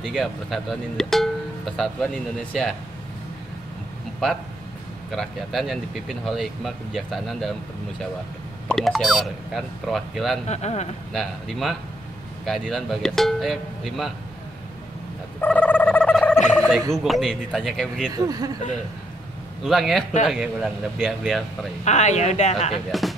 tiga persatuan Indo- persatuan Indonesia. Empat kerakyatan yang dipimpin oleh hikmah kebijaksanaan dalam permusyawaratan permusyawaratan perwakilan. Heeh. nah lima keadilan bagi eh lima. Satu saya gugup nih ditanya kayak begitu. Aduh. ulang ya ulang ya ulang. Biar biar ah ya udah. Oke biar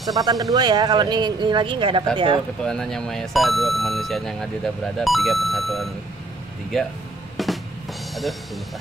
Kesempatan kedua ya, kalau ini, ini lagi nggak dapat ya. satu ketuhanan yang maha esa dua kemanusiaan yang adil dan beradab tiga persatuan tiga. Aduh lupa.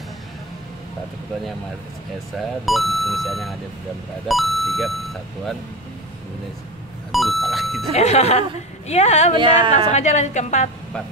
Satu ketuhanan yang maha esa dua kemanusiaan yang adil dan beradab tiga persatuan. Indonesia aduh lupa lagi. Iya benar, Ya. langsung aja lanjut ke empat. empat.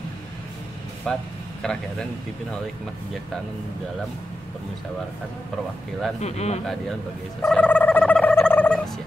Empat kerakyatan dipimpin oleh hikmah kebijaksanaan dalam permusyawaratan perwakilan lima keadilan bagi sosial rakyat Indonesia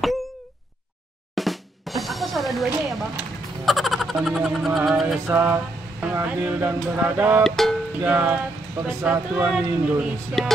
Aku suara duanya ya bang. Yang Maha Esa, yang adil dan beradab, tiga persatuan Indonesia.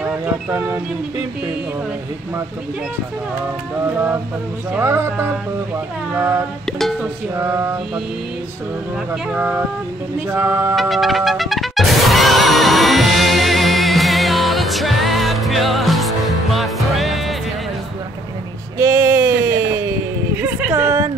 Rakyatan yang dipimpin oleh hikmat kebijaksanaan dalam permusyawaratan perwakilan sosial bagi seluruh rakyat Indonesia.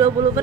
20%.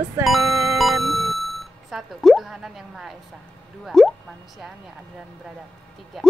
Satu, ketuhanan yang Maha Esa. Dua, kemanusiaan yang adil dan beradab. Tiga,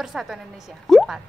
persatuan Indonesia. Empat,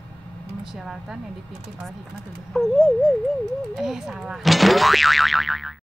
musyawaratan yang dipimpin oleh hikmah kebijaksanaan. Eh, salah.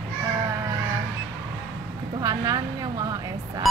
Eh, ketuhanan yang maha esa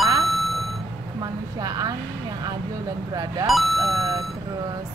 kemanusiaan yang adil dan beradab eh, terus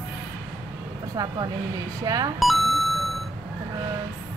persatuan Indonesia terus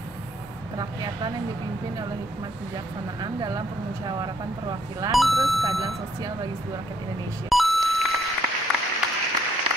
kerakyatan yang dipimpin oleh hikmat kebijaksanaan dalam permusyawaratan perwakilan terus keadilan sosial bagi seluruh rakyat Indonesia.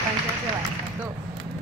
Pancasila satu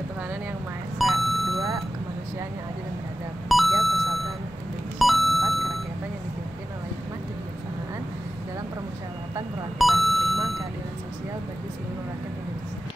ketuhanan yang maha esa dua kemanusiaan yang adil dan beradab tiga persatuan Indonesia empat kerakyatan yang dipimpin oleh hikmat kebijaksanaan dalam permusyawaratan perwakilan lima keadilan sosial bagi seluruh rakyat Indonesia